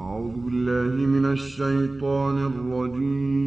أعوذ بالله من الشيطان الرجيم.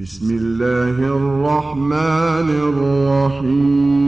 بسم الله الرحمن الرحيم.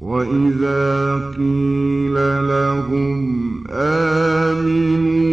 وإذا قيل لهم آمنوا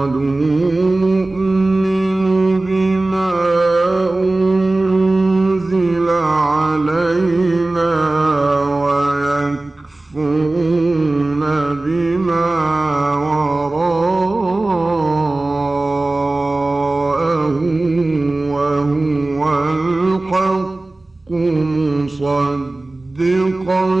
مصدقا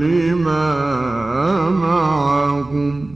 لما معهم.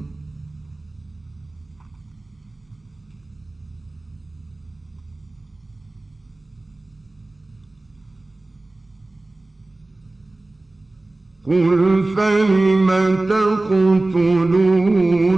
قل فلم تقتلون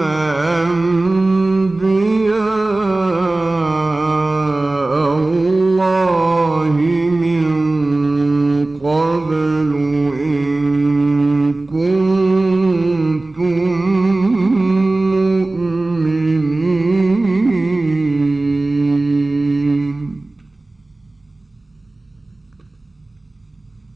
أم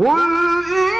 What?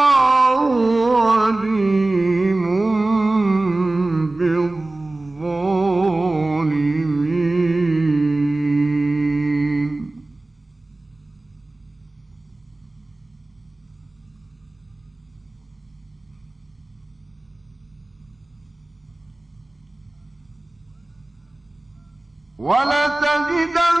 ولتجدنهم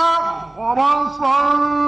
أحرصا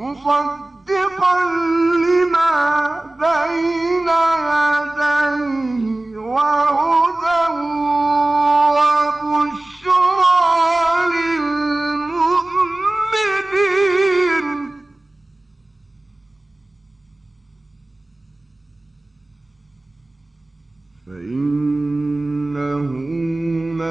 مصدقا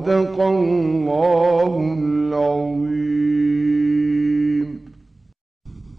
صدق الله العظيم.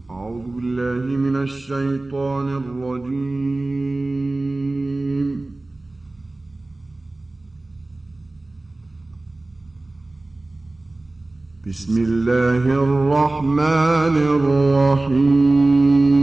أعوذ بالله من الشيطان الرجيم. بسم الله الرحمن الرحيم.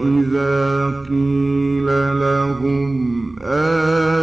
وإذا قيل لهم آمنوا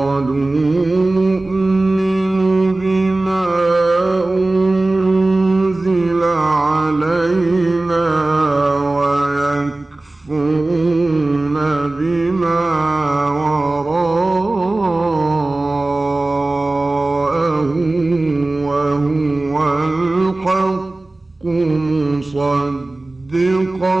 مصدقا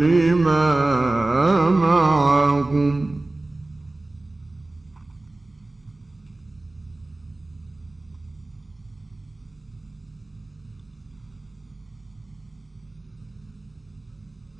لما معهم.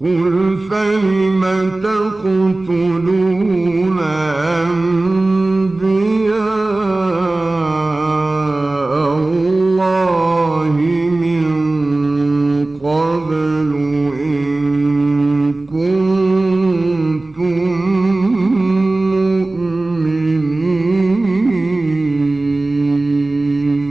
قل فلم تقتلون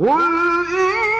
قل إن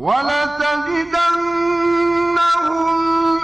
ولتجدنهم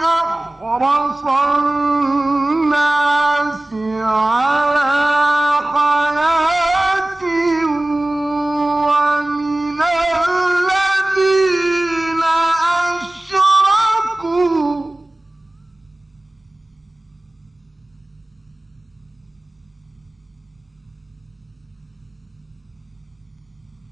أحرصا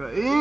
Right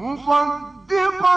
مصدقا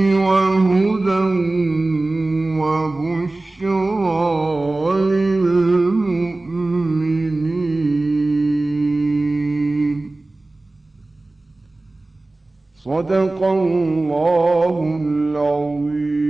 صدق الله العظيم.